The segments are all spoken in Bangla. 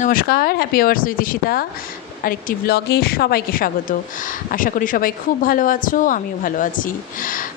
নমস্কার হ্যাপি আওয়ার্স উইথ ইশিতা আরেকটি ব্লগে সবাইকে স্বাগত। আশা করি সবাই খুব ভালো আছো, আমিও ভালো আছি।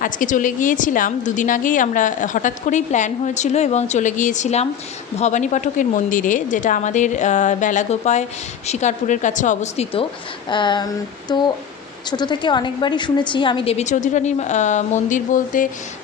আজকে চলে গিয়েছিলাম, দুদিন আগেই আমরা হঠাৎ করেই প্ল্যান হয়েছিল এবং চলে গিয়েছিলাম ভবানী পাঠকের মন্দিরে, যেটা আমাদের বেলাগোপায় শিকারপুরের কাছে অবস্থিত। তো ছোট থেকে অনেকবারই শুনেছি, আমি দেবী চৌধুরানীর মন্দির বলতে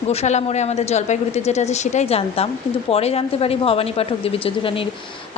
গোশালা মোড়ে আমাদের জলপাইগুড়িতে যেটা আছে সেটাই জানতাম, কিন্তু পরে জানতে পারি ভবানী পাঠক দেবী চৌধুরানীর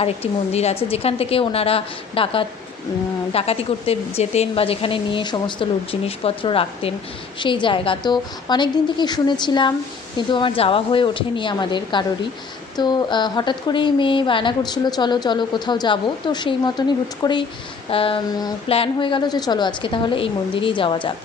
আরেকটি মন্দির আছে, যেখান থেকে ওনারা ডাকাত ডাকাতি করতে যেতেন বা যেখানে নিয়ে সমস্ত লুট জিনিসপত্র রাখতেন সেই জায়গা। তো অনেক দিন থেকেই শুনেছিলাম, কিন্তু আমার যাওয়া হয়ে ওঠেনি আমাদের কারোরই। তো হঠাৎ করেই মেয়ে বায়না করছিল, চলো চলো, কোথাও যাব। তো সেই মতনই হুট করেই প্ল্যান হয়ে গেল যে, চলো, আজকে তাহলে এই মন্দিরেই যাওয়া যাক।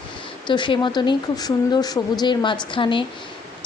তো সেই মতনই খুব সুন্দর সবুজের মাঝখানে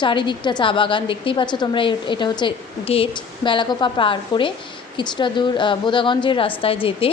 চারিদিকটা চা বাগান। দেখতেই পাচ্ছ তোমরা এটা হচ্ছে গেট, বেলাকোপা পার করে কিছুটা দূর বোদাগঞ্জের রাস্তায় যেতে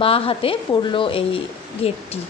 বা হাতে পড়ল এই গেটটি।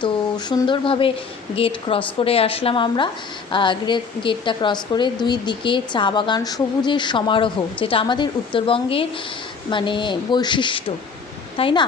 তো সুন্দরভাবে গেট ক্রস করে আসলাম আমরা। গেটটা ক্রস করে দুই দিকে চা বাগান, সবুজের সমারোহ, যেটা আমাদের উত্তরবঙ্গের মানে বৈশিষ্ট্য, তাই না?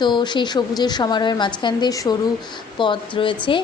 তো সেই সবুজের সমারোহের মাঝখান দিয়ে সরু পথ রয়েছে।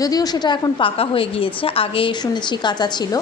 যদিও সেটা এখন পাকা হয়ে গিয়েছে, আগে শুনেছি কাঁচা ছিল।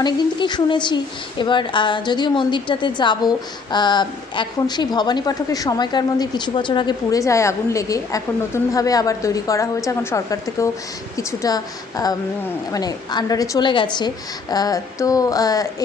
অনেক দিন থেকেই শুনেছি। এবার যদিও মন্দিরটাতে যাব এখন সেই ভবানী পাঠকের সময়কার মন্দির কিছু বছর আগে পুড়ে যায়, আগুন লেগে। এখন নতুনভাবে আবার তৈরি করা হয়েছে। এখন সরকার থেকেও কিছুটা মানে আন্ডারে চলে গেছে। তো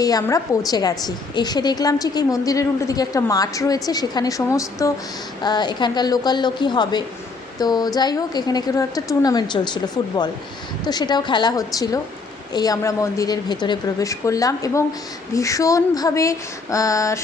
এই আমরা পৌঁছে গেছি। এসে দেখলাম ঠিক এই মন্দিরের উল্টো দিকে একটা মাঠ রয়েছে। সেখানে সমস্ত এখানকার লোকাল লোকই হবে। তো যাই হোক, এখানে কেউ একটা টুর্নামেন্ট চলছিল ফুটবল তো সেটাও খেলা হচ্ছিল। এই আমরা মন্দিরের ভেতরে প্রবেশ করলাম এবং ভীষণভাবে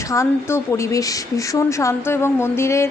শান্ত পরিবেশ, ভীষণ শান্ত এবং মন্দিরের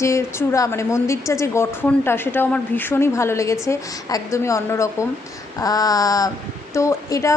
যে চূড়া মানে মন্দিরটা যে গঠনটা, সেটাও আমার ভীষণই ভালো লেগেছে। একদমই অন্যরকম। তো এটা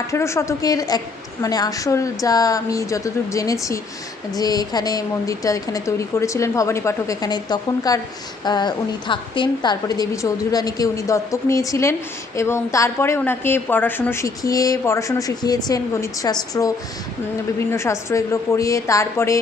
আঠেরো শতকের এক মানে আসল যা আমি যতদূর জেনেছি যে এখানে মন্দিরটা এখানে তৈরি করেছিলেন ভবানী পাঠক, এখানে তখনকার উনি থাকতেন, তারপরে দেবী চৌধুরানীকে উনি দত্তক নিয়েছিলেন এবং তারপরে ওনাকে পড়াশুনো শিখিয়ে, পড়াশুনো শিখিয়েছেন গণিতশাস্ত্র বিভিন্ন শাস্ত্র এগুলো করিয়ে তারপরে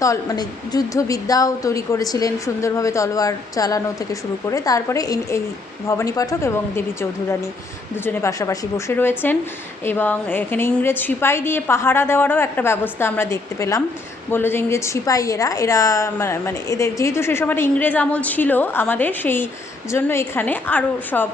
তল মানে যুদ্ধবিদ্যাও তৈরি করেছিলেন সুন্দরভাবে তলোয়ার চালানো থেকে শুরু করে। তারপরে এই এই ভবানী পাঠক এবং দেবী চৌধুরানী দুজনে পাশাপাশি বসে রয়েছেন এবং এখানে ইংরেজ সিপাই দিয়ে পাহারা দেওয়ারও একটা ব্যবস্থা আমরা দেখতে পেলাম। বলল যে ইংরেজ সিপাই এরা এরা মা- মানে এদের যেহেতু সে সময়টা ইংরেজ আমল ছিল আমাদের, সেই জন্য এখানে আরও সব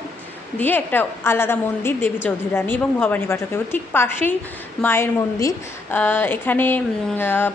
দিয়ে একটা আলাদা মন্দির দেবী চৌধুরানী এবং ভবানী পাঠক। এবং ঠিক পাশেই মায়ের মন্দির। এখানে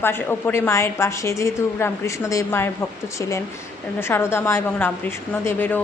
পাশে, ওপরে মায়ের পাশে যেহেতু রামকৃষ্ণদেব মায়ের ভক্ত ছিলেন, সারদা মা এবং রামকৃষ্ণদেবেরও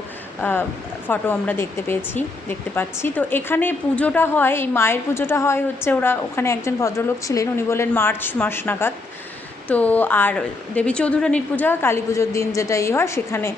ফটো আমরা দেখতে পেয়েছি, দেখতে পাচ্ছি। তো এখানে পুজোটা হয়, এই মায়ের পুজোটা হয় হচ্ছে ওরা, ওখানে একজন ভদ্রলোক ছিলেন, উনি বলেন মার্চ মাস নাগাদ। তো আর দেবী চৌধুরানীর পূজা, কালী পুজোর দিন যেটা ই হয়, সেখানে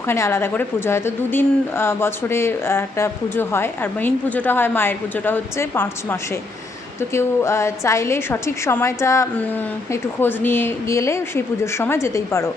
ওখানে আলাদা করে পুজো হয়। তো দুদিন বছরে একটা পুজো হয়। আর মেইন পুজোটা হয়, মায়ের পুজোটা হচ্ছে পাঁচ মাসে। তো কেউ চাইলে সঠিক সময়টা একটু খোঁজ নিয়ে গেলে সেই পুজোর সময় যেতেই পারো।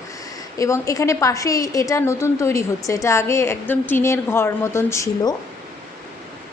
এবং এখানে পাশেই এটা নতুন তৈরি হচ্ছে। এটা আগে একদম টিনের ঘর মতন ছিল।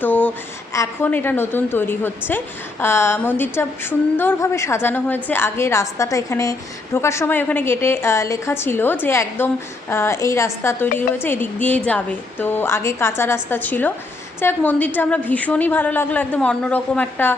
তো এখন এটা নতুন তৈরি হচ্ছে। মন্দিরটা সুন্দরভাবে সাজানো হয়েছে। আগে রাস্তাটা এখানে ঢোকার সময় ওখানে গেটে লেখা ছিল যে একদম এই রাস্তা তৈরি হয়েছে, এদিক দিয়েই যাবে। তো আগে কাঁচা রাস্তা ছিল। যাই হোক, মন্দিরটা আমরা ভীষণই ভালো লাগল। একদম অন্যরকম একটা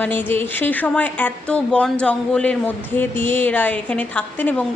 মানে যে সেই সময় এত বন জঙ্গলের মধ্যে দিয়ে এরা এখানে থাকতেন এবং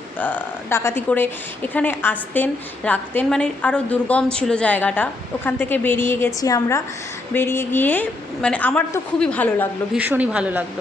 ডাকাতি করে এখানে আসতেন, রাখতেন। মানে আরও দুর্গম ছিল জায়গাটা। ওখান থেকে বেরিয়ে গেছি আমরা। বেরিয়ে গিয়ে মানে আমার তো খুবই ভালো লাগল, ভীষণই ভালো লাগল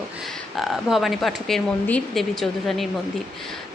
ভবানী পাঠকের মন্দির, দেবী চৌধুরানীর মন্দির।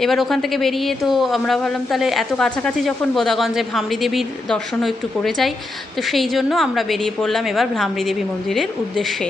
এবার ওখান থেকে বেরিয়ে তো আমরা ভাবলাম, তাহলে এত কাছাকাছি যখন বোদাগঞ্জে ভ্রামরী দেবীর দর্শনও একটু করে যাই, তো সেই জন্য আমরা বেরিয়ে পড়লাম এবার ভ্রামরী দেবী মন্দিরের উদ্দেশ্যে।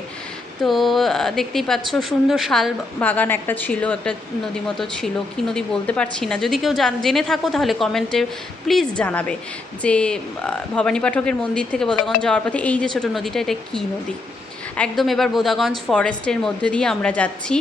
তো দেখতেই পাচ্ছ সুন্দর শাল বাগান একটা ছিল, একটা নদী মতো ছিল। কি নদী বলতে পারছি না। যদি কেউ জান থাকো তাহলে কমেন্টে প্লিজ জানাবে যে ভবানী পাঠকের মন্দির থেকে বোদাগঞ্জ যাওয়ার পথে এই যে ছোটো নদীটা, এটা কী নদী? একদম এবার বোদাগঞ্জ ফরেস্টের মধ্যে দিয়ে আমরা যাচ্ছি।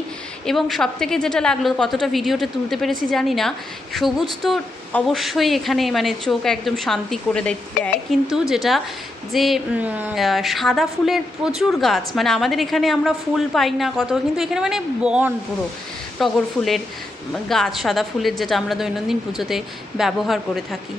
এবং সব থেকে যেটা লাগল, কতটা ভিডিওটা তুলতে পেরেছি জানি না। সবুজ তো অবশ্যই এখানে মানে চোখ একদম শান্তি করে দেয় কিন্তু যেটা যে সাদা ফুলের প্রচুর গাছ মানে আমাদের এখানে আমরা ফুল পাই না কত, কিন্তু এখানে মানে বন পুরো। টগর ফুলের গাছ, সাদা ফুলের যেটা আমরা দৈনন্দিন পুজোতে ব্যবহার করে থাকি।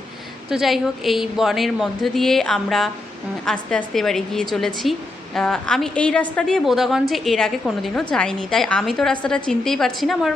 তো যাই হোক, এই বনের মধ্য দিয়ে আমরা আস্তে আস্তে এবার এগিয়ে চলেছি। আমি এই রাস্তা দিয়ে বোদাগঞ্জে এর আগে কোনো দিনও যাইনি। তাই আমি তো রাস্তাটা চিনতেই পারছি না। আমার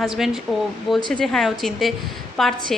হাজব্যান্ড ও বলছে যে হ্যাঁ ও চিনতে পারছে।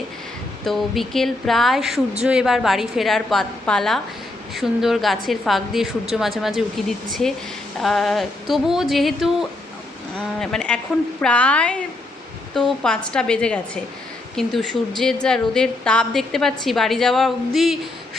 তো বিকেল প্রায় সূর্য এবার বাড়ি ফেরার পালা। সুন্দর গাছের ফাঁক দিয়ে সূর্য মাঝে মাঝে উঁকি দিচ্ছে। তবুও যেহেতু মানে এখন প্রায় তো পাঁচটা বেজে গেছে। কিন্তু সূর্যের যা রোদের তাপ দেখতে পাচ্ছি, বাড়ি যাওয়া অবধি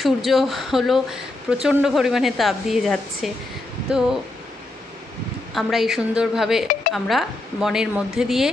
সূর্য হলো প্রচণ্ড পরিমাণে তাপ দিয়ে যাচ্ছে। তো আমরা এই সুন্দরভাবে, আমরা বনের মধ্যে দিয়ে,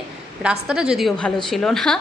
রাস্তাটা যদিও ভালো ছিল না,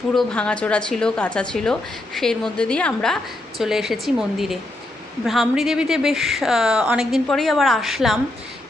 পুরো ভাঙাচোরা ছিল, কাঁচা ছিল, সেই মধ্যে দিয়ে আমরা চলে এসেছি মন্দিরে। ভ্রামরী দেবীতে বেশ অনেক দিন পরেই আবার আসলাম।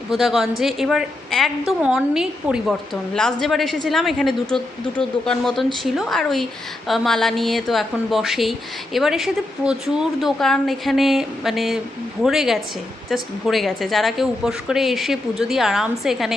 বোদাগঞ্জে। এবার একদম অনেক পরিবর্তন। লাস্ট যেবার এসেছিলাম, এখানে দুটো দুটো দোকান মতন ছিল, আর ওই মালা নিয়ে তো এখন বসেই। এবার এসেতে প্রচুর দোকান এখানে মানে ভরে গেছে জাস্ট ভরে গেছে। যারা কেউ উপোস করে এসে পুজো দিয়ে আরামসে এখানে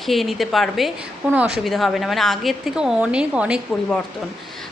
খেয়ে নিতে পারবে, কোনো অসুবিধা হবে না। মানে আগের থেকে অনেক অনেক পরিবর্তন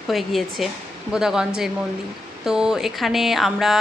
হয়ে গিয়েছে বোদাগঞ্জের মন্দির। তো এখানে আমরা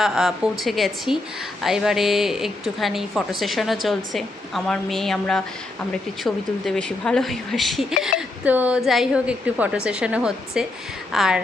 পৌঁছে গেছি। এবারে একটুখানি ফটো সেশনও চলছে। আমার মেয়ে, আমরা আমরা একটু ছবি তুলতে বেশি ভালোবাসি তো যাই হোক, একটু ফটো সেশনও হচ্ছে। আর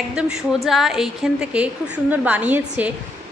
একদম সোজা এইখান থেকে খুব সুন্দর বানিয়েছে।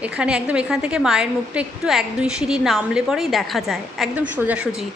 এখানে একদম এখান থেকে মায়ের মুখটা একটু এক দুই সিঁড়ি নামলে পরেই দেখা যায়। একদম সোজাসুজি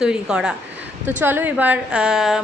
তৈরি করা। তো চলো এবার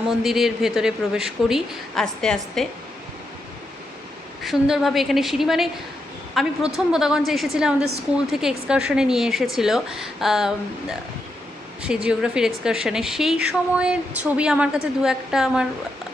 মন্দিরের ভেতরে প্রবেশ করি আস্তে আস্তে। সুন্দরভাবে এখানে সিঁড়ি মানে আমি প্রথম বোদাগঞ্জে এসেছিলাম, আমাদের স্কুল থেকে এক্সকারশনে নিয়ে এসেছিল সেই জিওগ্রাফির এক্সকারশনে সেই সময়ের ছবি আমার কাছে দু একটা আমার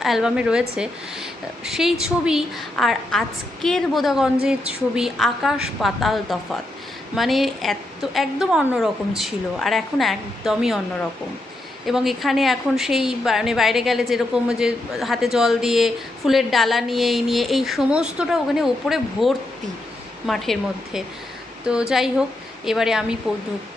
অ্যালবামে রয়েছে। সেই ছবি আর আজকের বোদাগঞ্জের ছবি আকাশ পাতাল তফাত মানে এত, একদম অন্যরকম ছিল আর এখন একদমই অন্যরকম। এবং এখানে এখন সেই মানে বাইরে গেলে যেরকম যে হাতে জল দিয়ে, ফুলের ডালা নিয়ে, এই নিয়ে, এই সমস্তটা ওখানে ওপরে ভর্তি মাঠের মধ্যে। তো যাই হোক, এবারে আমি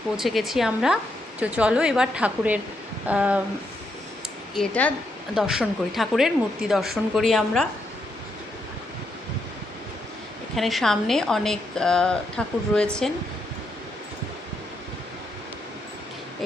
পৌঁছে গেছি আমরা। তো চলো এবার ঠাকুরের এটা দর্শন করি। ঠাকুরের মূর্তি দর্শন করি আমরা। এখানে সামনে অনেক ঠাকুর রয়েছেন।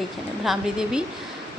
এইখানে ভ্রামরী দেবী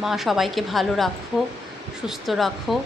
মা সবাইকে ভালো রাখো সুস্থ রাখো।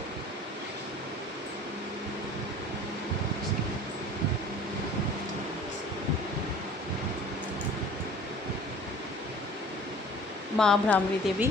মা ভ্রামরী দেবী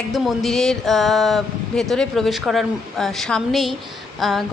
একদম মন্দিরের ভেতরে প্রবেশ করার সামনেই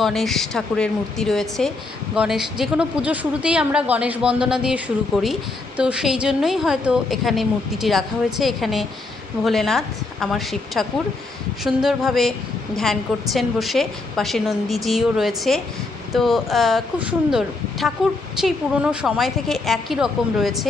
গণেশ ঠাকুরের মূর্তি রয়েছে। গণেশ, যে কোনো পুজো শুরুতেই আমরা গণেশ বন্দনা দিয়ে শুরু করি। তো সেই জন্যই হয়তো এখানে মূর্তিটি রাখা হয়েছে। এখানে ভোলেনাথ, আমার শিব ঠাকুর, সুন্দরভাবে ধ্যান করছেন বসে। পাশে নন্দীজিও রয়েছে। তো খুব সুন্দর। ঠাকুর সেই পুরনো সময় থেকে একই রকম রয়েছে।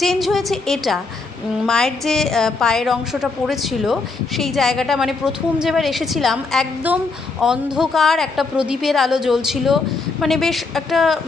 চেঞ্জ হয়েছে এটা। মায়ের যে পায়ের অংশটা পড়েছিল, সেই জায়গাটা মানে প্রথম যেবার এসেছিলাম, একদম অন্ধকার একটা প্রদীপের আলো জ্বলছিল মানে বেশ একটা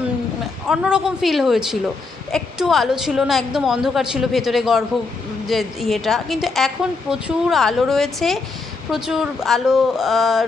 অন্যরকম ফিল হয়েছিল। একটু আলো ছিল না, একদম অন্ধকার ছিল ভেতরে গর্ভ, যে ইয়েটা, কিন্তু এখন প্রচুর আলো রয়েছে, প্রচুর আলো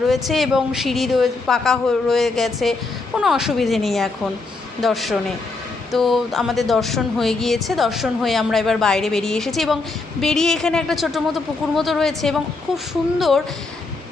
রয়েছে এবং সিঁড়ি রয়ে, পাকা হয়ে- রয়ে গেছে, কোনো অসুবিধে নেই এখন দর্শনে। তো আমাদের দর্শন হয়ে গিয়েছে। দর্শন হয়ে আমরা এবার বাইরে বেরিয়ে এসেছি এবং বেরিয়ে এখানে একটা ছোটো মতো পুকুর মতো রয়েছে এবং খুব সুন্দর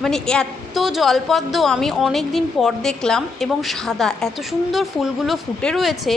মানে এত জলপদ্ম আমি অনেক দিন পর দেখলাম এবং সাদা, এত সুন্দর ফুলগুলো ফুটে রয়েছে,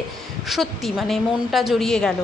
সত্যি মানে মনটা জড়িয়ে গেল।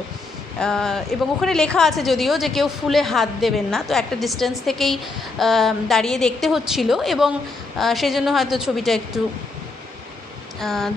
এবং ওখানে লেখা আছে যদিও যে কেউ ফুলে হাত দেবেন না, তো একটা ডিস্টেন্স থেকেই দাঁড়িয়ে দেখতে হচ্ছিল এবং সেই জন্য হয়তো ছবিটা একটু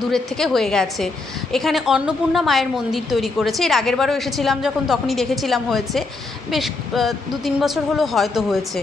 দূরের থেকে হয়ে গেছে। এখানে অন্নপূর্ণা মায়ের মন্দির তৈরি করেছে। এর আগের বারও এসেছিলাম যখন তখনই দেখেছিলাম হয়েছে। বেশ দু তিন বছর হলো হয়তো হয়েছে।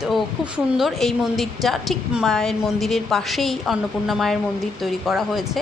তো খুব সুন্দর এই মন্দিরটা। ঠিক মায়ের মন্দিরের পাশেই অন্নপূর্ণা মায়ের মন্দির তৈরি করা হয়েছে।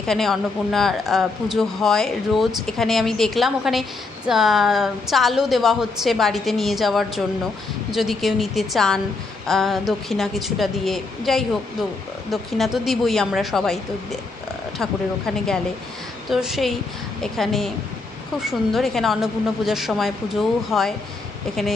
এখানে অন্নপূর্ণার পুজো হয় রোজ। এখানে আমি দেখলাম, ওখানে চালও দেওয়া হচ্ছে বাড়িতে নিয়ে যাওয়ার জন্য। যদি কেউ নিতে চান দক্ষিণা কিছুটা দিয়ে। যাই হোক দক্ষিণা তো দিবই আমরা সবাই, তো ঠাকুরের ওখানে গেলে। তো সেই, এখানে খুব সুন্দর। এখানে অন্নপূর্ণা পূজার সময় পুজোও হয়। এখানে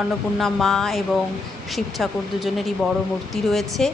অন্নপূর্ণা, মা এবং শিব ঠাকুর দুজনেরই বড় মূর্তি রয়েছে।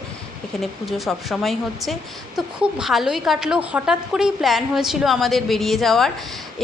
এখানে পুজো সবসময় হচ্ছে। তো খুব ভালোই কাটলো। হঠাৎ করেই প্ল্যান হয়েছিল আমাদের বেরিয়ে যাওয়ার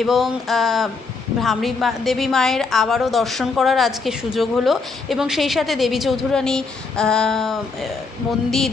এবং ভ্রামরী মা, দেবী মায়ের আবারও দর্শন করার আজকে সুযোগ হলো এবং সেই সাথে দেবী চৌধুরানী মন্দির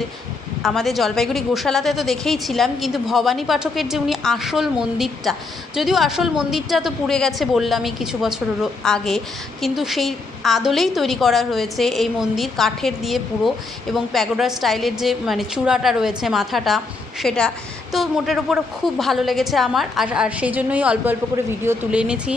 আমাদের জলপাইগুড়ি গোশালাতে তো দেখেই ছিলাম কিন্তু ভবানী পাঠকের যে উনি আসল মন্দিরটা, যদিও আসল মন্দিরটা তো পুড়ে গেছে বললামই কিছু বছর আগে, কিন্তু সেই আদলেই তৈরি করা হয়েছে এই মন্দির কাঠের দিয়ে পুরো এবং প্যাগোডার স্টাইলের যে মানে চূড়াটা রয়েছে মাথাটা, সেটা তো মোটের ওপর খুব ভালো লেগেছে আমার। আর আর সেই জন্যই অল্প অল্প করে ভিডিও তুলে এনেছি।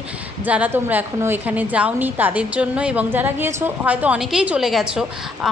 যারা তোমরা এখনও এখানে যাওনি তাদের জন্য এবং যারা গিয়েছো, হয়তো অনেকেই চলে গেছো।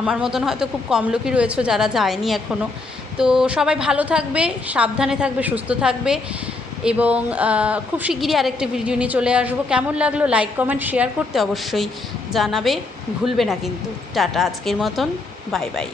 আমার মতন হয়তো খুব কম লোকই রয়েছে যারা যায়নি এখনও তো সবাই ভালো থাকবে, সাবধানে থাকবে, সুস্থ থাকবে এবং খুব শিগগিরই আরেকটা ভিডিও নিয়ে চলে আসব। কেমন লাগল লাইক, কমেন্ট, শেয়ার করতে অবশ্যই জানাবে। ভুলবে না কিন্তু। টাটা আজকের মতন। Bye bye.